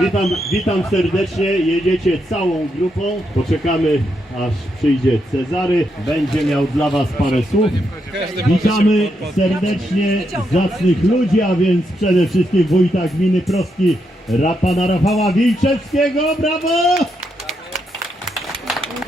Witam, witam serdecznie, jedziecie całą grupą, poczekamy aż przyjdzie Cezary, będzie miał dla Was parę słów. Witamy serdecznie zacnych ludzi, a więc przede wszystkim wójta gminy Proski, ra, pana Rafała Wilczewskiego, brawo!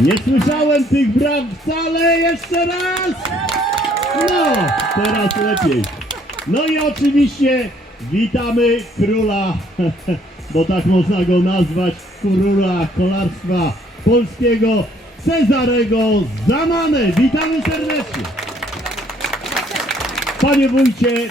Nie słyszałem tych braw wcale, jeszcze raz! No, teraz lepiej. No i oczywiście witamy króla, bo tak można go nazwać, króla kolarstwa polskiego, Cezarego Zamanę. Witamy serdecznie. Panie wójcie,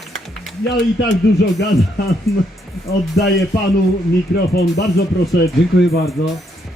ja i tak dużo gadam. Oddaję panu mikrofon. Bardzo proszę. Dziękuję bardzo.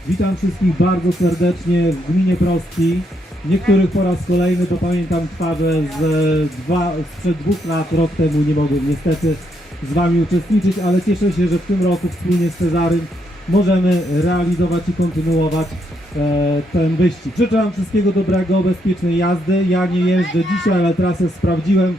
Witam wszystkich bardzo serdecznie w gminie Proski. Niektórych po raz kolejny to pamiętam twarze z dwa, sprzed dwóch lat, rok temu nie mogłem niestety z Wami uczestniczyć, ale cieszę się, że w tym roku wspólnie z Cezarym możemy realizować i kontynuować e, ten wyścig. Życzę Wam wszystkiego dobrego, bezpiecznej jazdy. Ja nie jeżdżę dzisiaj, ale trasę sprawdziłem.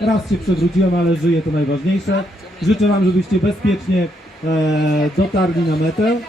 Raz się przewróciłem, ale żyję, to najważniejsze. Życzę Wam, żebyście bezpiecznie e, dotarli na metę.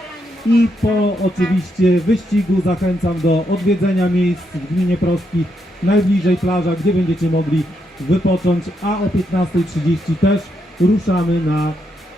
I po oczywiście wyścigu zachęcam do odwiedzenia miejsc w gminie Proski, najbliżej plaża, gdzie będziecie mogli wypocząć, a o 15.30 też ruszamy na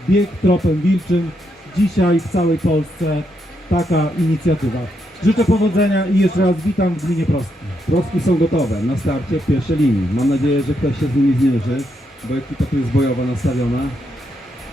bieg tropem wilczym. Dzisiaj w całej Polsce taka inicjatywa. Życzę powodzenia i jeszcze raz witam w gminie Proski. Proski są gotowe na starcie w pierwszej linii. Mam nadzieję, że ktoś się z nimi zmierzy, bo ekipa tu jest bojowa nastawiona.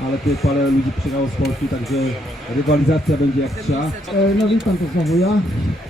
Ale tutaj parę ludzi przyjechało z Polski, także rywalizacja będzie jak trzeba. E, No witam to znowu ja.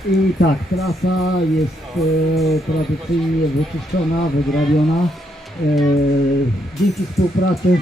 I tak, trasa jest e, tradycyjnie wyczyszczona, wygrabiona. E, dzięki współpracy,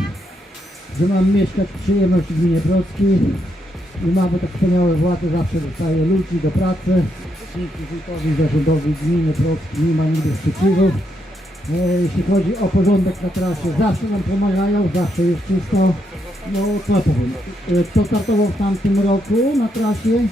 że mam mieszkać przyjemność w gminie Brockiej i mamy tak wspaniałe władze, zawsze dostaję ludzi do pracy. Dzięki wójtowi zarządowi gminy Brockiej nie ma nigdy sprzeciwów. E, Jeśli chodzi o porządek na trasie, zawsze nam pomagają, zawsze jest czysto. No co powiem, E, kto startował w tamtym roku na trasie,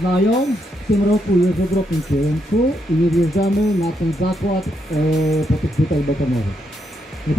znają. W tym roku jest w odwrotnym kierunku i nie wjeżdżamy na ten zakład e, po tych płytach betonowych.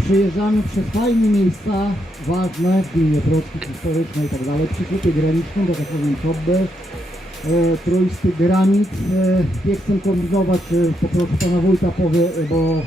Przyjeżdżamy przez fajne miejsca, ważne, w gminie Płocki, historyczne i tak przy kupie granicznym, bo tak powiem, Kobby, e, trójsty granit. E, nie chcę kombinować, e, po prostu pana wójta powie, bo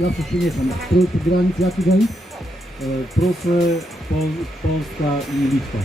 zawsze się nie znam. Trójsty granit, jaki granit? Prusy, Pol Polska i Litwa.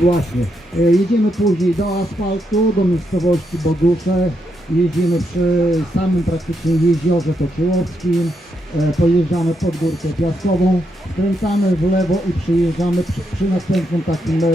Właśnie. E, Jedziemy później do asfaltu, do miejscowości Bogusze. Jedziemy przy samym praktycznie jeziorze Toczyłowskim. E, Pojeżdżamy pod górkę piaskową, skręcamy w lewo i przyjeżdżamy przy, przy następnym takim e,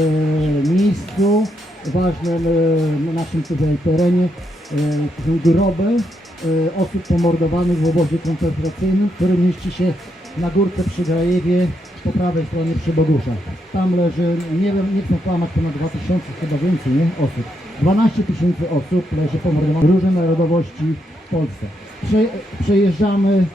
miejscu, ważnym e, na naszym tutaj terenie. E, to są groby e, osób pomordowanych w obozie koncentracyjnym, który mieści się na górce przy Grajewie po prawej stronie przy Boguszach. Tam leży, nie wiem, nie chcę kłamać, ponad 2000, chyba więcej, nie? Osób. 12 tysięcy osób leży pomordowanych różnej narodowości w Polsce. Prze, przejeżdżamy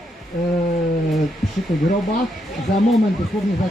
e, przy tych grobach. Za moment, dosłownie za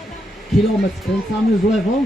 kilometr skręcamy w lewo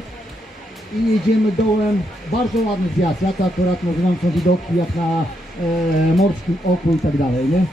i jedziemy dołem. Bardzo ładny zjazd. Ja to akurat nazywam są widoki jak na e, morskim oku i tak dalej, nie?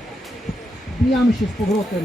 Wbijamy się z powrotem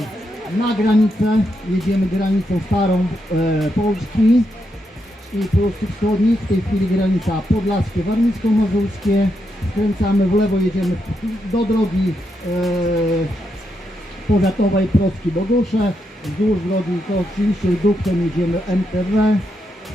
na granicę, jedziemy granicą starą e, Polski i Polski Wschodniej, w tej chwili granica podlaskie, warmińsko-mazurskie, skręcamy w lewo, jedziemy do drogi e, powiatowej Proski Bogusze, wzdłuż drogi to oczywiście duktem jedziemy MTW,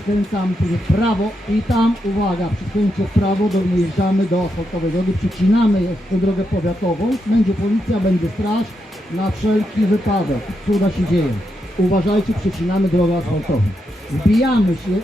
skręcamy później w prawo i tam, uwaga, przy skręcie w prawo dojeżdżamy do asfaltowej drogi, przycinamy tę drogę powiatową, będzie policja, będzie straż, na wszelki wypadek, cuda się dzieją. Uważajcie, przecinamy drogę asfaltową. Wbijamy się,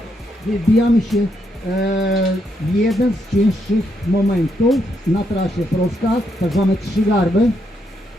wbijamy się e, jeden z cięższych momentów na trasie Proskach, tak zwane trzy garby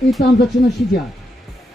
i tam zaczyna się dziać.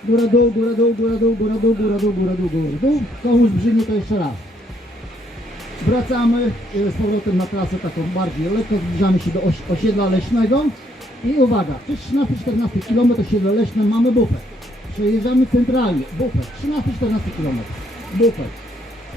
Góra dół, góra dół, góra dół, góra dół, góra dół, góra dół, góra dół. Komuś brzydnie to jeszcze raz. Wracamy e, z powrotem na trasę taką bardziej lekko, zbliżamy się do osi- osiedla leśnego i uwaga, przez 13-14 km osiedle leśne mamy bufet. Przejeżdżamy centralnie, bufet, 13-14 km, bufet.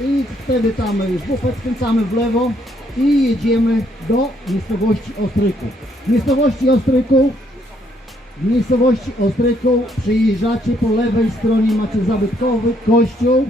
I wtedy tam jest bufet, skręcamy w lewo, i jedziemy do miejscowości Ostryków. W miejscowości Ostryków w miejscowości Ostryków przyjeżdżacie po lewej stronie macie zabytkowy kościół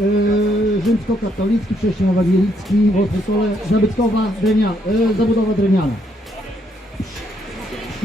yy, rzymskokatolicki, chrześcijaноwo-wielicki w Ostrykole, zabytkowa drewniana, yy, zabudowa drewniana.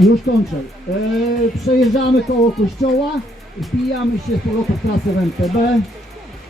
Już kończę. Yy, przejeżdżamy koło kościoła, wbijamy się z powrotem w trasę MTB,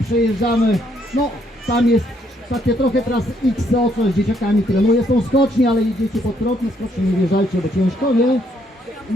przejeżdżamy, no tam jest takie trochę trasy XO, co z dzieciakami trenuje, są skoczni, ale jedziecie pod prąd, na skocznie nie wjeżdżajcie, bo ciężko, nie?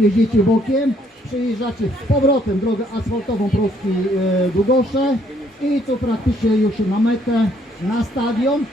Jedziecie bokiem, przejeżdżacie z powrotem drogę asfaltową Pruski e, Długosze i tu praktycznie już na metę, na stadion.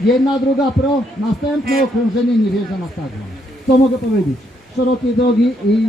Jedna, druga pro, następne okrążenie nie wjeżdża na stadion. Co mogę powiedzieć? Szerokie drogi i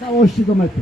całości do mety.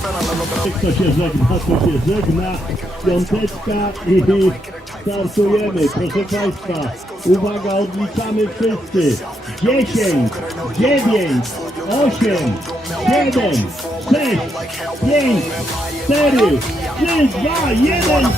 Kto się żegna, to się żegna. Piąteczka i startujemy. Proszę Państwa, uwaga, odliczamy wszyscy. 10, 9, 8, 7, 6, 5, 4, 3, 2, 1.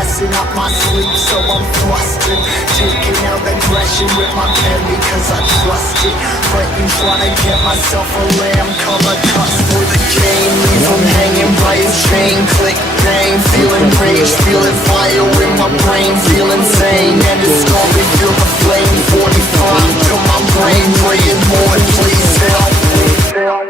messing up my sleep, so I'm thrusting. Taking out the aggression with my pen because I trust it. Fighting, trying to get myself a lamb color cuss for the game. Leave him hanging by his chain, click bang. Feeling rage, feeling fire in my brain, Feel insane, And it's gonna feel the flame. 45 till my brain, praying, more. please help.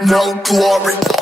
No glory.